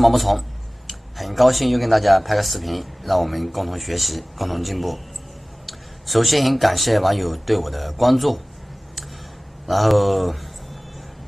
毛毛虫，很高兴又跟大家拍个视频，让我们共同学习，共同进步。首先，很感谢网友对我的关注。然后，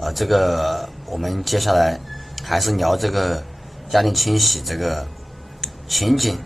啊，这个我们接下来还是聊这个家庭清洗这个情景。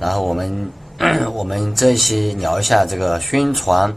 然后我们 我们这一期聊一下这个宣传，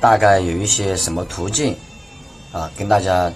大概有一些什么途径啊，跟大家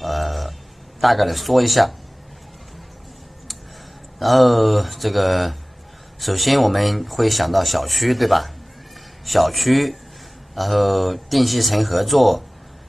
呃大概的说一下。然后这个，首先我们会想到小区，对吧？小区，然后电器城合作，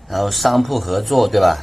然后商铺合作，对吧？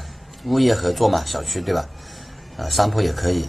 物业合作嘛，小区对吧？啊，商铺也可以，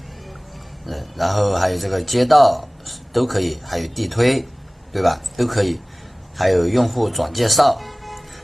嗯，然后还有这个街道都可以，还有地推，对吧？都可以，还有用户转介绍，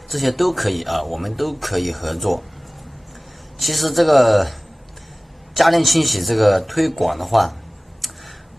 这些都可以啊，我们都可以合作。其实这个家电清洗这个推广的话，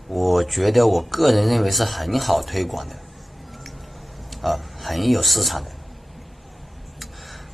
我觉得我个人认为是很好推广的，啊，很有市场的，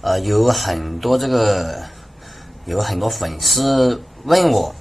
呃，有很多这个有很多粉丝问我，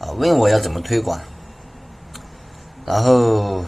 啊，问我要怎么推广，然后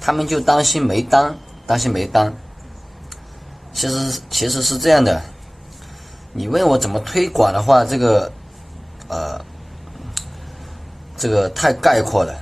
他们就担心没单，担心没单。其实其实是这样的，你问我怎么推广的话，这个，呃。这个太概括了，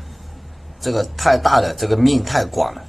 这个太大了，这个命太广了，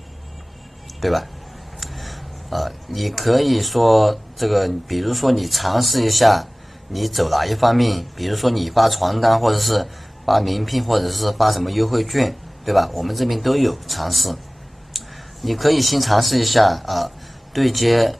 对吧？啊，你可以说这个，比如说你尝试一下，你走哪一方面？比如说你发传单，或者是发名片，或者是发什么优惠券，对吧？我们这边都有尝试。你可以先尝试一下啊，对接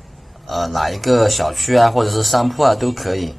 呃哪一个小区啊，或者是商铺啊，都可以。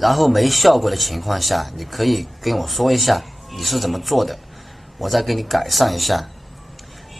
然后没效果的情况下，你可以跟我说一下你是怎么做的，我再给你改善一下。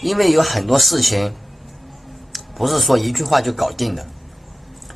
因为有很多事情不是说一句话就搞定的，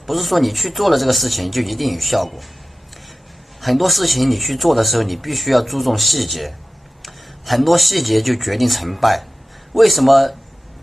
不是说你去做了这个事情就一定有效果。很多事情你去做的时候，你必须要注重细节，很多细节就决定成败。为什么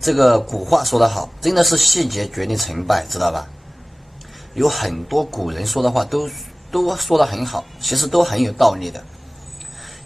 这个古话说得好？真的是细节决定成败，知道吧？有很多古人说的话都。都说的很好，其实都很有道理的。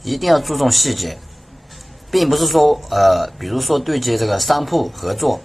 一定要注重细节，并不是说呃，比如说对接这个商铺合作，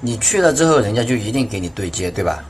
你去了之后，人家就一定给你对接，对吧？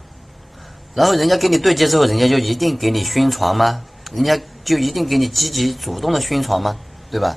然后人家给你对接之后，人家就一定给你宣传吗？人家就一定给你积极主动的宣传吗？对吧？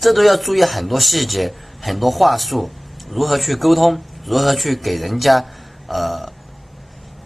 这都要注意很多细节，很多话术，如何去沟通，如何去给人家呃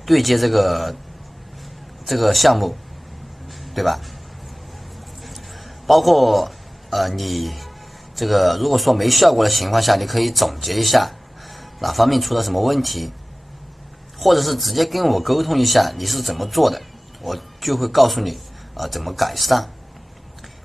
对接这个。这个项目，对吧？包括呃，你这个如果说没效果的情况下，你可以总结一下哪方面出了什么问题，或者是直接跟我沟通一下你是怎么做的，我就会告诉你啊怎么改善。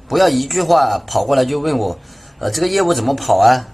不要一句话跑过来就问我，呃，这个业务怎么跑啊？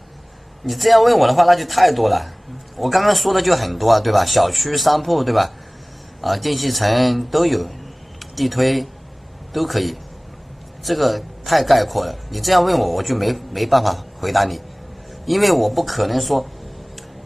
你这样问我的话，那就太多了。我刚刚说的就很多啊，对吧？小区商铺，对吧？啊，电器城都有，地推都可以，这个太概括了。你这样问我，我就没没办法回答你，因为我不可能说，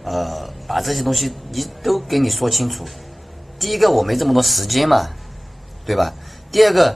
呃，把这些东西一都给你说清楚。第一个，我没这么多时间嘛，对吧？第二个，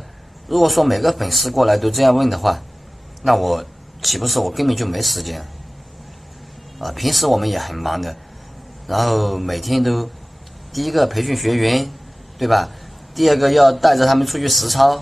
如果说每个粉丝过来都这样问的话，那我岂不是我根本就没时间？啊，平时我们也很忙的，然后每天都。第一个培训学员，对吧？第二个要带着他们出去实操，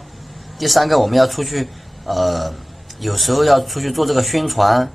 第三个我们要出去，呃，有时候要出去做这个宣传，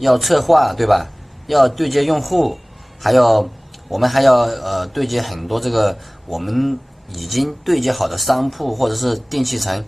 要策划，对吧？要对接用户，还要我们还要呃对接很多这个我们已经对接好的商铺或者是电器城，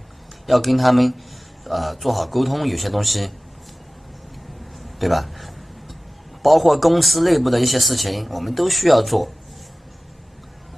要跟他们呃做好沟通，有些东西，对吧？包括公司内部的一些事情，我们都需要做。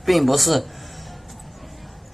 并不是，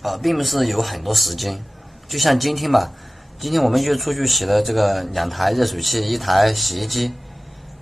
啊，并不是有很多时间，就像今天吧，今天我们就出去洗了这个两台热水器，一台洗衣机，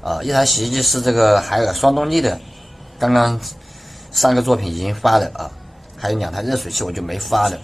啊，一台洗衣机是这个海尔双动力的，刚刚三个作品已经发了啊，还有两台热水器我就没发了，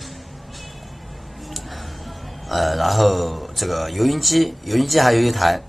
呃，然后这个油烟机，油烟机还有一台，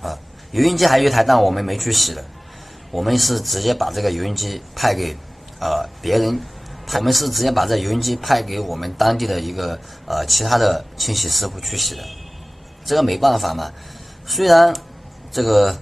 啊，油烟机还有一台，但我们没去洗了，我们是直接把这个油烟机派给。呃，别人他们是直接把这油烟机派给我们当地的一个呃其他的清洗师傅去洗的，这个没办法嘛。虽然这个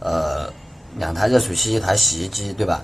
呃两台热水器一台洗衣机对吧，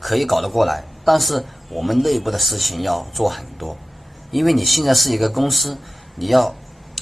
可以搞得过来，但是我们内部的事情要做很多，因为你现在是一个公司，你要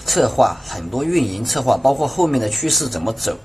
策划很多运营策划，包括后面的趋势怎么走。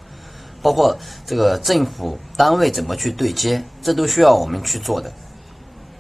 包括这个政府单位怎么去对接，这都需要我们去做的。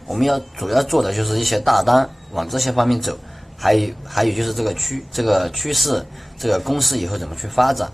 我们要主要做的就是一些大单，往这些方面走。还有还有就是这个趋这个趋势，这个公司以后怎么去发展，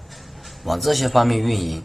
往这些方面运营。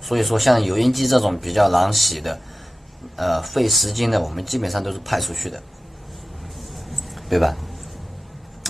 所以说，像油烟机这种比较难洗的，呃，费时间的，我们基本上都是派出去的，对吧？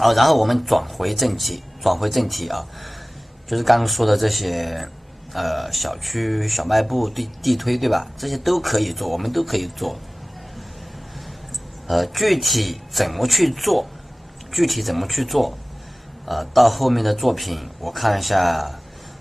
好，然后我们转回正题，转回正题啊，就是刚刚说的这些。呃，小区小卖部地地推对吧？这些都可以做，我们都可以做。呃，具体怎么去做？具体怎么去做？呃，到后面的作品我看一下，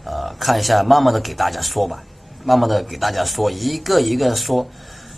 呃，看一下，慢慢的给大家说吧，慢慢的给大家说，一个一个说，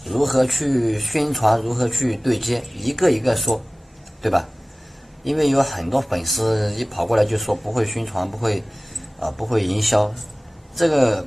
如何去宣传，如何去对接，一个一个说，对吧？因为有很多粉丝一跑过来就说不会宣传，不会，啊，不会营销。这个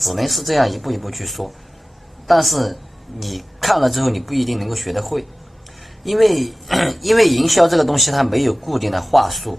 只能是这样一步一步去说，但是你看了之后，你不一定能够学得会，因为 因为营销这个东西它没有固定的话术，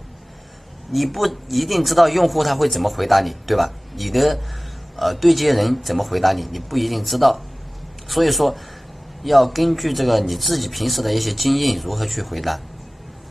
你不一定知道用户他会怎么回答你，对吧？你的呃对接人怎么回答你，你不一定知道，所以说要根据这个你自己平时的一些经验如何去回答，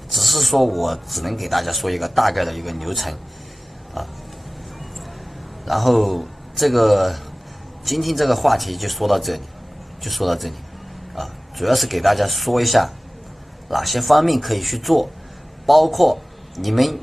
只是说我只能给大家说一个大概的一个流程。啊。然后这个今天这个话题就说到这里，就说到这里，啊，主要是给大家说一下哪些方面可以去做，包括你们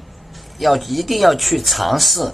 要一定要去尝试，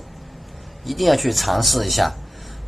一定要去尝试一下，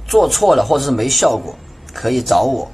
做错了或者是没效果，可以找我，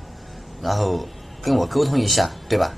然后跟我沟通一下，对吧？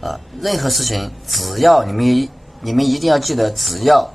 啊，任何事情只要你们你们一定要记得，只要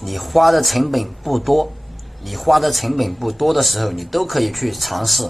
你花的成本不多。你花的成本不多的时候，你都可以去尝试，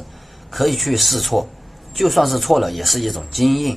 可以去试错，就算是错了，也是一种经验，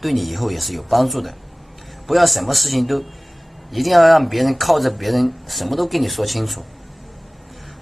对你以后也是有帮助的。不要什么事情都一定要让别人靠着别人什么都跟你说清楚。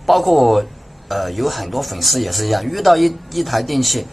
包括呃，有很多粉丝也是一样，遇到一一台电器，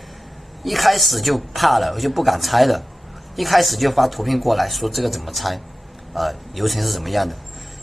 一开始就怕了，我就不敢拆了，一开始就发图片过来说这个怎么拆，啊，流程是怎么样的。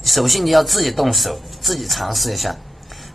首先你要自己动手，自己尝试一下。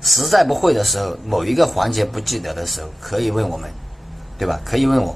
实在不会的时候，某一个环节不记得的时候，可以问我们，对吧？可以问我。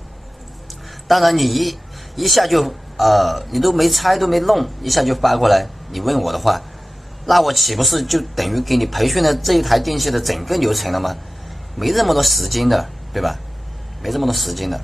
当然，你一一下就呃，你都没拆都没弄，一下就发过来，你问我的话，那我岂不是就等于给你培训了这一台电器的整个流程了吗？没这么多时间的，对吧？没这么多时间的。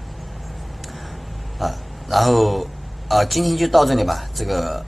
啊，然后啊，今天就到这里吧，这个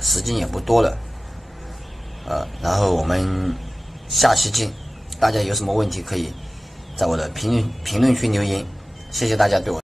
时间也不多了。呃，然后我们。下期见，大家有什么问题可以在我的评论评论区留言，谢谢大家对我。